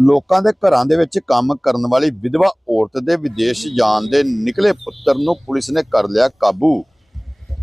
ਲੋਕਾਂ ਦੇ ਘਰਾਂ ਦੇ ਵਿੱਚ ਕੰਮ ਕਰਨ ਵਾਲੀ ਵਿਧਵਾ ਔਰਤ ਦੇ ਵਿਦੇਸ਼ ਜਾਣ ਦੇ ਨਿਕਲੇ ਪੁੱਤਰ ਨੂੰ ਪੁਲਿਸ ਨੇ ਕਰ ਲਿਆ ਕਾਬੂ।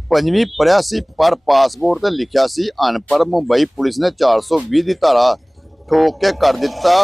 ਪੰਜਵੀਂ ਪੜ੍ਹਿਆ ਸੀ, ਪਰ ਪਾਸਪੋਰਟ ਤੇ ਲਿਖਿਆ ਸੀ ਅਨਪੜ੍ਹ। ਮੁੰਬਈ ਪੁਲਿਸ ਨੇ 420 ਦੀ ਧਾਰਾ ਠੋਕ ਕੇ ਕਰ ਦਿੱਤਾ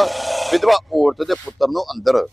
ਵਿਧਵਾ ਔਰਤ ਦੇ ਪੁੱਤਰ ਨੂੰ ਅੰਦਰ।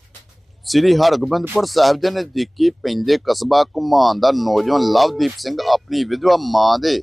ਸ੍ਰੀ ਹਰਗੋਬਿੰਦਪੁਰ ਸਾਹਿਬ ਦੇ ਨਜ਼ਦੀਕੀ ਪੈਂਦੇ ਕਸਬਾ ਘੁਮਾਨ ਦਾ ਨੌਜਵਾਨ ਲਵਦੀਪ ਸਿੰਘ ਆਪਣੀ ਵਿਧਵਾ ਮਾਂ ਦੇ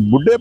ਬੁੱਢੇ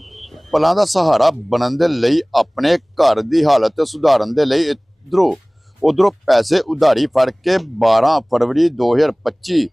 ਪਲਾਂ ਦਾ ਸਹਾਰਾ ਬਣਨ ਦੇ ਲਈ ਆਪਣੇ ਘਰ ਦੀ ਹਾਲਤ ਸੁਧਾਰਨ ਦੇ ਲਈ ਇਧਰੋਂ ਉਧਰੋਂ ਪੈਸੇ ਉਧਾਰੀ ਫੜ ਕੇ 12 ਫਰਵਰੀ 2025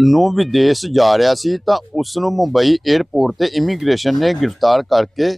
ਨੂੰ ਵਿਦੇਸ਼ ਜਾ ਰਿਹਾ ਸੀ ਤਾਂ ਉਸ ਨੂੰ ਮੁੰਬਈ 에ਅਰਪੋਰਟ ਤੇ ਇਮੀਗ੍ਰੇਸ਼ਨ ਨੇ ਗ੍ਰਿਫਤਾਰ ਕਰਕੇ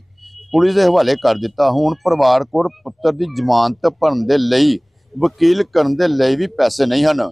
ਪੁਲਿਸ ਦੇ ਹਵਾਲੇ ਕਰ ਦਿੱਤਾ। ਹੁਣ ਪਰਿਵਾਰ ਕੋਲ ਪੁੱਤਰ ਦੀ ਜ਼ਮਾਨਤ ਭਰਨ ਦੇ ਲਈ ਵਕੀਲ ਕਰਨ ਦੇ ਲਈ ਵੀ ਪੈਸੇ ਨਹੀਂ ਹਨ।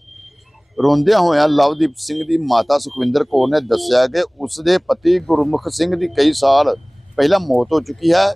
ਰੋਂਦਿਆਂ ਹੋਇਆਂ ਲਵਦੀਪ ਸਿੰਘ ਦੀ ਮਾਤਾ ਸੁਖਵਿੰਦਰ ਕੌਰ ਨੇ ਦੱਸਿਆ ਕਿ ਉਸ ਦੇ ਪਤੀ ਗੁਰਮੁਖ ਸਿੰਘ ਦੀ ਕਈ ਸਾਲ ਪਹਿਲਾਂ ਮੌਤ ਹੋ ਚੁੱਕੀ ਹੈ।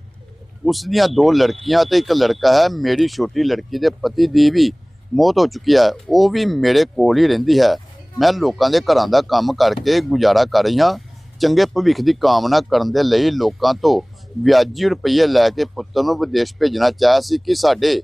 ਉਸ ਦੀਆਂ ਦੋ ਲੜਕੀਆਂ ਤੇ ਇੱਕ ਲੜਕਾ ਹੈ। ਮੇਰੀ ਛੋਟੀ ਲੜਕੀ ਦੇ ਪਤੀ ਦੀ ਵੀ ਮੌਤ ਹੋ ਚੁੱਕੀ ਹੈ। ਉਹ ਵੀ ਮੇਰੇ ਕੋਲ ਹੀ ਰਹਿੰਦੀ ਹੈ। ਮੈਂ ਲੋਕਾਂ ਦੇ ਘਰਾਂ ਦਾ ਕੰਮ ਕਰਕੇ ਗੁਜ਼ਾਰਾ ਕਰ ਰਹੀ ਹਾਂ। ਚੰਗੇ ਭਵਿੱਖ ਦੀ ਕਾਮਨਾ ਕਰਨ ਦੇ ਲਈ ਲੋਕਾਂ ਤੋਂ ਵਿਆਜੀ ਰੁਪਈਏ ਲੈ ਕੇ ਪੁੱਤਰ ਨੂੰ ਵਿਦੇਸ਼ ਭੇਜਣਾ ਚਾਹਿਆ ਸੀ ਕਿ ਸਾਡੇ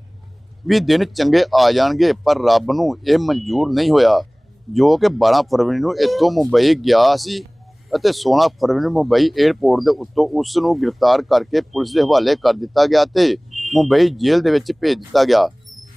ਵੀ ਦਿਨ ਚੰਗੇ ਆ ਜਾਣਗੇ, ਪਰ ਰੱਬ ਨੂੰ ਇਹ ਮਨਜ਼ੂਰ ਨਹੀਂ ਹੋਇਆ। ਜੋ ਕਿ 12 ਫਰਵਰੀ ਨੂੰ ਇੱਥੋਂ ਮੁੰਬਈ ਗਿਆ ਸੀ ਅਤੇ 16 ਫਰਵਰੀ ਨੂੰ ਮੁੰਬਈ 에ਅਰਪੋਰਟ ਦੇ ਉੱਤੋਂ ਉਸ ਨੂੰ ਗ੍ਰਿਫਤਾਰ ਕਰਕੇ ਪੁਲਿਸ ਦੇ ਹਵਾਲੇ ਕਰ ਦਿੱਤਾ ਗਿਆ ਤੇ ਮੁੰਬਈ ਜੇਲ੍ਹ ਦੇ ਵਿੱਚ ਭੇਜ ਦਿੱਤਾ ਗਿਆ।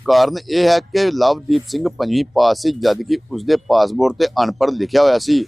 ਕਾਰਨ ਇਹ ਹੈ ਕਿ ਲਵਦੀਪ ਸਿੰਘ ਪੰਜਵੀਂ ਪਾਸ ਸੀ, ਜਦਕਿ ਉਸ ਦੇ ਪਾਸਪੋਰਟ ਤੇ ਅਨਪੜ੍ਹ ਲਿਖਿਆ ਹੋਇਆ ਸੀ।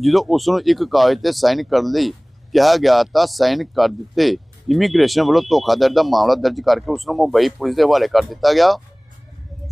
ਜਦੋਂ ਉਸ ਨੂੰ ਇੱਕ ਕਾਗਜ਼ ਤੇ ਸਾਈਨ ਕਰਨ ਲਈ ਕਿਹਾ ਗਿਆ ਤਾਂ ਸਾਈਨ ਕਰ ਦਿੱਤੇ। ਇਮੀਗ੍ਰੇਸ਼ਨ ਵੱਲੋਂ ਧੋਖਾਧੜੀ ਦਾ ਮਾਮਲਾ ਦਰਜ ਕਰਕੇ ਉਸ ਨੂੰ ਮੁੰਬਈ ਪੁਲਿਸ ਦੇ ਹਵਾਲੇ ਕਰ ਦਿੱਤਾ ਗਿਆ।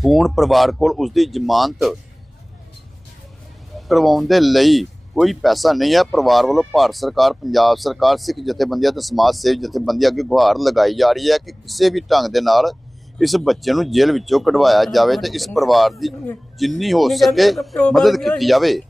ਫੋਨ ਪਰਿਵਾਰ ਕੋਲ ਉਸ ਦੀ ਜ਼ਮਾਨਤ ਕਰਵਾਉਣ ਦੇ ਲਈ ਕੋਈ ਪੈਸਾ ਨਹੀਂ ਹੈ। ਪਰਿਵਾਰ ਵੱਲੋਂ ਭਾਰਤ ਸਰਕਾਰ ਪੰਜਾਬ ਸਰਕਾਰ ਸਿੱਖ ਜਥੇਬੰਦੀਆਂ ਤੇ ਸਮਾਜ ਸੇਵੀ ਜਥੇਬੰਦੀਆਂ ਅੱਗੇ ਗੁਹਾਰ ਲਗਾਈ ਜਾ ਰਹੀ ਹੈ ਕਿ ਕਿਸੇ ਵੀ ਢੰਗ ਦੇ ਨਾਲ ਇਸ ਬੱਚੇ ਨੂੰ ਜੇਲ੍ਹ ਵਿੱਚੋਂ ਕਢਵਾਇਆ ਜਾਵੇ ਤੇ ਇਸ ਪਰਿਵਾਰ ਦੀ ਜਿੰਨੀ ਹੋ ਸਕੇ ਮਦਦ ਕੀਤੀ ਜਾਵੇ।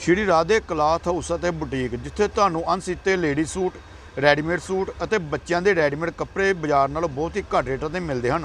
ਸ਼੍ਰੀ ਰਾਧੇ ਕਲਾਥ ਹਾਊਸ ਅਤੇ ਬੁਟੀਕ ਜਿੱਥੇ ਤੁਹਾਨੂੰ ਅਣਸੀਤੇ ਲੇਡੀ ਸੂਟ ਰੈਡੀਮੇਡ ਸੂਟ ਅਤੇ ਬੱਚਿਆਂ ਦੇ ਰੈਡੀਮੇਡ ਕੱਪੜੇ ਬਾਜ਼ਾਰ ਨਾਲੋਂ ਬਹੁਤ ਹੀ ਘੱਟ ਰੇਟਾਂ ਤੇ ਮਿਲਦੇ ਹਨ।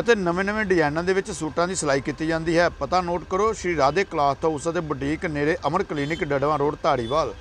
ਅਤੇ ਨਵੇਂ-ਨਵੇਂ ਡਿਜ਼ਾਈਨਾਂ ਦੇ ਵਿੱਚ ਸੂਟਾਂ ਦੀ ਸਿਲਾਈ ਕੀਤੀ ਜਾਂਦੀ ਹੈ। ਪਤਾ ਨੋਟ ਕਰੋ ਸ਼੍ਰੀ ਰਾਧੇ ਕਲਾਥ ਹਾਊਸ ਅਤੇ ਬੁਟੀਕ ਨੇੜੇ ਅਮਰ ਕਲੀਨਿਕ ਡੜਵਾ ਰੋਡ ਧਾਰੀਵਾਲ।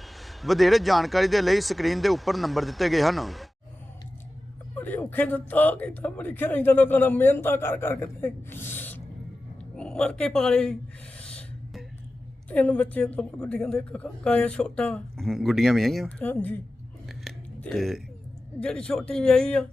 ਵਧੇਰੇ ਜਾਣਕਾਰੀ ਦੇ ਲਈ ਸਕਰੀਨ ਦੇ ਉੱਪਰ ਨੰਬਰ ਦਿੱਤੇ ਗਏ ਹਨ। ਬੜੀ ਔਖੇ ਦਿੱਤਾ ਕੀਤਾ ਬੜੀ ਖਰਾਈ ਦਾ ਲੋਕਾਂ ਦਾ ਮਿਹਨਤਾਂ ਕਰ ਕਰਕੇ ਤੇ ਮਰ ਕੇ ਪਾਲੇ। ਤਿੰਨ ਬੱਚੇ ਤੋਂ ਗੁੱਡੀਆਂ ਦੇ ਕਾਇਆ ਛੋਟਾ। ਵਾ। ਗੁੱਡੀਆਂ ਵੀ ਆਈਆਂ? ਹਾਂਜੀ। ਤੇ ਜਿਹੜੀ ਛੋਟੀ ਵਿਆਹੀ ਆ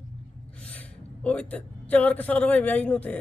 ਉਹ ਵੀ ਤੇ ਚਾਰ ਕੁ ਸਾਲ ਹੋਏ ਵਿਆਹੀ ਨੂੰ ਤੇ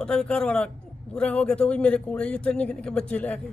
ਉਹਦਾ ਵੀ ਘਰ ਵਾਲਾ ਪੂਰਾ ਹੋ ਗਿਆ ਤੇ ਉਹ ਵੀ ਮੇਰੇ ਕੋਲੇ ਹੀ ਇੱਥੇ ਨਿੱਕੇ ਨਿੱਕੇ ਬੱਚੇ ਲੈ ਕੇ।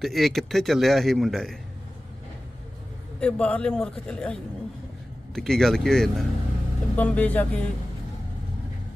ਤੇ ਇਹ ਕਿੱਥੇ ਚੱਲਿਆ ਇਹ ਮੁੰਡਾ ਇਹ? ਇਹ ਬਾਹਰਲੇ ਮੁਲਕ ਚਲਿਆ ਸੀ। ਤੇ ਕੀ ਗੱਲ ਕੀ ਹੋਈ ਇਹਨਾਂ? ਤੇ ਬੰਬੇ ਜਾ ਕੇ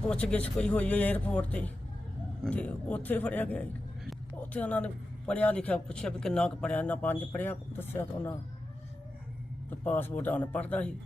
ਪੁੱਛ ਗਿੱਛ ਕੋਈ ਹੋਈ ਹੈ 에ਅਰਪੋਰਟ ਤੇ ਤੇ ਉੱਥੇ ਫੜਿਆ ਗਿਆ ਜੀ। ਉੱਥੇ ਉਹਨਾਂ ਨੇ ਪੜਿਆ ਲਿਖਿਆ ਪੁੱਛਿਆ ਵੀ ਕਿੰਨਾ ਕੁ ਪੜਿਆ ਨਾ ਪੰਜ ਪੜਿਆ ਦੱਸਿਆ ਤਾਂ ਉਹਨਾਂ ਤੇ ਪਾਸਪੋਰਟ ਆਨ ਪੜਦਾ ਸੀ।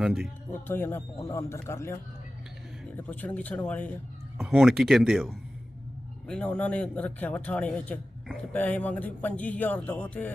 ਹਾਂਜੀ। ਉੱਥੋਂ ਹੀ ਇਹਨਾਂ ਉਹਨਾਂ ਅੰਦਰ ਕਰ ਲਿਆ। ਜਿਹੜੇ ਪੁੱਛਣ ਗਿੱਛਣ ਵਾਲੇ ਆ। ਹੁਣ ਕੀ ਕਹਿੰਦੇ ਆ ਉਹ? ਪਹਿਲਾਂ ਉਹਨਾਂ ਨੇ ਰੱਖਿਆ ਵਾ ਥਾਣੇ ਵਿੱਚ ਤੇ ਪੈਸੇ ਮੰਗਦੇ 25000 ਦੋ ਤੇ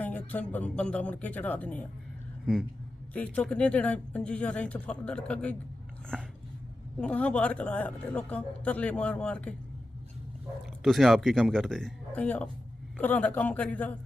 ਅਸੀਂ ਇੱਥੋਂ ਹੀ ਬੰ- ਬੰਦਾ ਮੁੜ ਕੇ ਚੜਾ ਦਿੰਦੇ ਆ। ਹੂੰ। ਤੇ ਇੱਥੋਂ ਕਿੰਨੇ ਦੇਣਾ 25000 ਅਸੀਂ ਤਾਂ ਫੜ ਗਈ ਮਹਾਂ ਬਾਹਰ ਕਲਾਇਆ ਕਿਤੇ ਲੋਕਾਂ ਤਰਲੇ ਮਾਰ ਮਾਰ ਕੇ। ਤੁਸੀਂ ਆਪ ਕੀ ਕੰਮ ਕਰਦੇ? ਅਸੀਂ ਆਪ ਘਰਾਂ ਦਾ ਕੰਮ ਕਰੀਦਾ।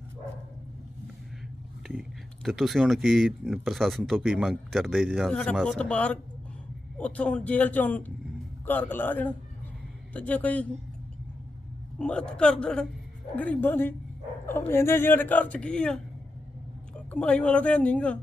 ਠੀਕ। ਤੇ ਤੁਸੀਂ ਹੁਣ ਕੀ ਪ੍ਰਸ਼ਾਸਨ ਤੋਂ ਕੀ ਮੰਗ ਕਰਦੇ ਜਾਂ ਸਾਡਾ ਸਮਾਜ ਪੁੱਤ ਬਾਹਰ ਉੱਥੋਂ ਹੁਣ ਜੇਲ੍ਹ ਚੋਂ ਘਰ ਕਲਾ ਦੇਣਾ ਤੇ ਜੇ ਕੋਈ ਮਦਦ ਕਰ ਦੇਣ ਗਰੀਬਾਂ ਦੀ ਆ ਵੇਂਦੇ ਜਿਹੜੇ ਘਰ ਚ ਕੀ ਆ? ਕਮਾਈ ਵਾਲਾ ਤੇ ਨਹੀਂਗਾ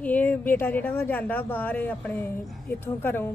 ਇਹ ਬੇਟਾ ਜਿਹੜਾ ਵਾ ਜਾਂਦਾ ਬਾਹਰ ਇਹ ਆਪਣੇ ਇੱਥੋਂ ਘਰੋਂ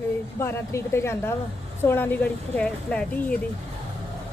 ਇਹ 12 ਤਰੀਕ ਤੇ ਜਾਂਦਾ ਵਾ 16 ਦੀ ਗੜੀ ਫਲੈ- ਫਲੈਟ ਹੀ ਇਹਦੀ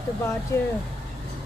ਤੇ ਬਾਅਦ ਚ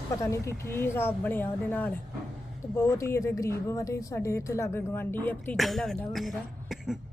ਪਤਾ ਨਹੀਂ ਕਿ ਕੀ ਹਿਸਾਬ ਬਣਿਆ ਉਹਦੇ ਨਾਲ। ਤੇ ਬਹੁਤ ਹੀ ਇਹਦੇ ਗਰੀਬ ਵਾ ਤੇ ਸਾਡੇ ਇੱਥੇ ਲੱਗ ਗਵਾਂਢੀ ਆ, ਭਤੀਜਾ ਹੀ ਲੱਗਦਾ ਵਾ ਮੇਰਾ।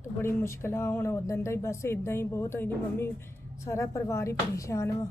ਤੇ ਬੜੀ ਮੁਸ਼ਕਲ ਆ, ਹੁਣ ਉਦੋਂ ਦਾ ਹੀ ਬਸ ਇਦਾਂ ਹੀ ਬਹੁਤ ਇਹਦੀ ਮੰਮੀ ਸਾਰਾ ਪਰਿਵਾਰ ਹੀ ਪਰੇਸ਼ਾਨ ਵਾ।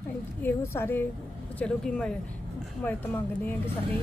ਅਸੀਂ ਇਹੋ ਸਾਰੇ ਚਲੋ ਕਿ ਮਦਦ ਮੰਗਦੇ ਆ ਕਿ ਸਾਰੇ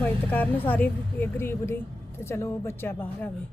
ਮਦਦ ਕਰਨ ਸਾਰੇ ਇਹ ਗਰੀਬ ਦੀ, ਤੇ ਚਲੋ ਉਹ ਬੱਚਾ ਬਾਹਰ ਆਵੇ।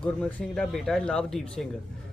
ਗੁਰਮੁਖ ਸਿੰਘ ਦਾ ਬੇਟਾ ਹੈ ਲਵਦੀਪ ਸਿੰਘ।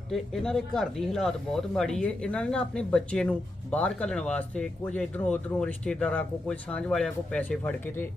ਤੇ ਇਹਨਾਂ ਦੇ ਘਰ ਦੀ ਹਾਲਾਤ ਬਹੁਤ ਮਾੜੀ ਹੈ ਇਹਨਾਂ ਨੇ ਨਾ ਆਪਣੇ ਬੱਚੇ ਨੂੰ ਬਾਹਰ ਘੱਲਣ ਵਾਸਤੇ ਕੁਝ ਇਧਰੋਂ ਉਧਰੋਂ ਰਿਸ਼ਤੇਦਾਰਾਂ ਕੋ, ਕੁਝ ਸਾਂਝ ਵਾਲਿਆਂ ਕੋ ਪੈਸੇ ਫੜ ਕੇ ਤੇ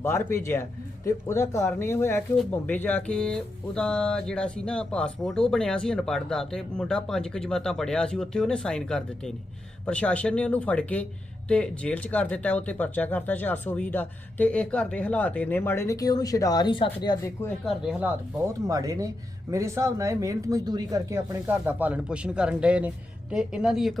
ਬਾਹਰ ਭੇਜਿਆ। ਤੇ ਉਹਦਾ ਕਾਰਨ ਇਹ ਹੋਇਆ ਕਿ ਉਹ ਬੰਬੇ ਜਾ ਕੇ ਉਹਦਾ ਜਿਹੜਾ ਸੀ ਨਾ ਪਾਸਪੋਰਟ, ਉਹ ਬਣਿਆ ਸੀ ਅਨਪੜ੍ਹ ਦਾ ਤੇ ਮੁੰਡਾ ਪੰਜ ਕੁ ਜਮਾਤਾਂ ਪੜਿਆ ਸੀ, ਉੱਥੇ ਉਹਨੇ ਸਾਈਨ ਕਰ ਦਿੱਤੇ ਨੇ। ਪ੍ਰਸ਼ਾਸਨ ਨੇ ਉਹਨੂੰ ਫੜ ਕੇ ਤੇ ਜੇਲ੍ਹ 'ਚ ਕਰ ਦਿੱਤਾ ਉਹ 'ਤੇ ਪਰਚਾ ਕਰਤਾ 420 ਦਾ। ਤੇ ਇਹ ਘਰ ਦੇ ਹਾਲਾਤ ਇੰਨੇ ਮਾੜੇ ਨੇ ਕਿ ਉਹਨੂੰ ਛਡਾ ਨਹੀਂ ਸਕਦੇ। ਆ ਦੇਖੋ, ਇਹ ਘਰ ਦੇ ਹਾਲਾਤ ਬਹੁਤ ਮਾੜੇ ਨੇ। ਮੇਰੇ ਹਿਸਾਬ ਨਾਲ ਇਹ ਮਿਹਨਤ ਮਜ਼ਦੂਰੀ ਕਰਕੇ ਆਪਣੇ ਘਰ ਦਾ ਪਾਲਣ ਪੋਸ਼ਣ ਕਰਨ ਡਏ ਨੇ। ਤੇ ਇਹਨਾਂ ਦੀ ਇੱਕ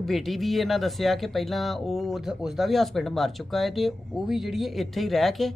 ਬੇਟੀ ਵੀ ਇਹਨਾਂ ਦੱਸਿਆ ਕਿ ਪਹਿਲਾਂ ਉਹ ਉਸ ਦਾ ਵੀ ਹਸਬੰਡ ਮਰ ਚੁੱਕਾ ਹੈ ਤੇ ਉਹ ਵੀ ਜਿਹੜੀ ਹੈ ਇੱਥੇ ਹੀ ਰਹਿ ਕੇ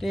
ਤੇ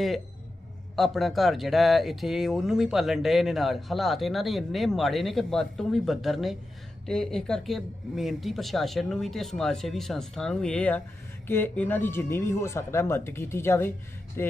ਆਪਣਾ ਘਰ ਜਿਹੜਾ ਇੱਥੇ ਉਹਨੂੰ ਵੀ ਪਾਲਣ ਡਏ ਨੇ ਨਾਲ। ਹਾਲਾਤ ਇਹਨਾਂ ਦੇ ਇੰਨੇ ਮਾੜੇ ਨੇ ਕਿ ਵੱਧ ਤੋਂ ਵੀ ਬੱਦਰ ਨੇ। ਤੇ ਇਹ ਕਰਕੇ ਮਿਹਨਤੀ ਪ੍ਰਸ਼ਾਸਨ ਨੂੰ ਵੀ ਤੇ ਸਮਾਜ ਸੇਵੀ ਸੰਸਥਾ ਨੂੰ ਵੀ ਇਹ ਆ ਕਿ ਇਹਨਾਂ ਦੀ ਜਿੰਨੀ ਵੀ ਹੋ ਸਕਦਾ ਮਦਦ ਕੀਤੀ ਜਾਵੇ ਤੇ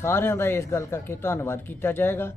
ਸਾਰਿਆਂ ਦਾ ਇਸ ਗੱਲ ਕਰਕੇ ਧੰਨਵਾਦ ਕੀਤਾ ਜਾਏਗਾ।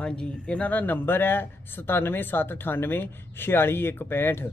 ਹਾਂਜੀ, ਇਹਨਾਂ ਦਾ ਨੰਬਰ ਹੈ 97798 46165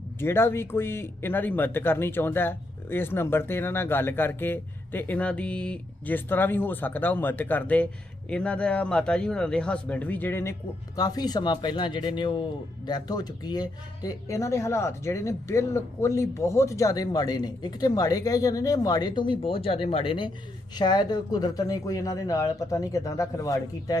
ਜਿਹੜਾ ਵੀ ਕੋਈ ਇਹਨਾਂ ਦੀ ਮਦਦ ਕਰਨੀ ਚਾਹੁੰਦਾ, ਇਸ ਨੰਬਰ ਤੇ ਇਹਨਾਂ ਨਾਲ ਗੱਲ ਕਰਕੇ ਤੇ ਇਹਨਾਂ ਦੀ ਜਿਸ ਤਰ੍ਹਾਂ ਵੀ ਹੋ ਸਕਦਾ ਉਹ ਮਦਦ ਕਰਦੇ। ਇਹਨਾਂ ਦਾ ਮਾਤਾ ਜੀ ਉਹਨਾਂ ਦੇ ਹਸਬੰਡ ਵੀ ਜਿਹੜੇ ਨੇ ਕੋ- ਕਾਫੀ ਸਮਾਂ ਪਹਿਲਾਂ ਜਿਹੜੇ ਨੇ ਉਹ ਡੈਥ ਹੋ ਚੁੱਕੀ ਹੈ ਤੇ ਇਹਨਾਂ ਦੇ ਹਾਲਾਤ ਜਿਹੜੇ ਨੇ ਬਿਲਕੁਲ ਹੀ ਬਹੁਤ ਜ਼ਿਆਦਾ ਮਾੜੇ ਨੇ। ਇੱਕ ਤੇ ਮਾੜੇ ਕਹੇ ਜਾਂਦੇ ਨੇ, ਮਾੜੇ ਤੋਂ ਵੀ ਬਹੁਤ ਜ਼ਿਆਦਾ ਮਾੜੇ ਨੇ। ਸ਼ਾਇਦ ਕੁਦਰਤ ਨੇ ਕੋਈ ਇਹਨਾਂ ਦੇ ਨਾਲ ਪਤਾ ਨਹੀਂ ਕਿਦਾਂ ਦਾ ਖਿਲਵਾੜ ਕੀਤਾ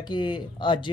ਕਿ ਅੱਜ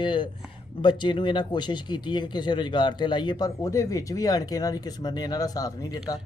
ਬੱਚੇ ਨੂੰ ਇਹਨਾਂ ਕੋਸ਼ਿਸ਼ ਕੀਤੀ ਹੈ ਕਿ ਕਿਸੇ ਰੋਜ਼ਗਾਰ ਤੇ ਲਾਈਏ, ਪਰ ਉਹਦੇ ਵਿੱਚ ਵੀ ਆਣ ਕੇ ਇਹਨਾਂ ਦੀ ਕਿਸਮਤ ਨੇ ਇਹਨਾਂ ਦਾ ਸਾਥ ਨਹੀਂ ਦਿੱਤਾ।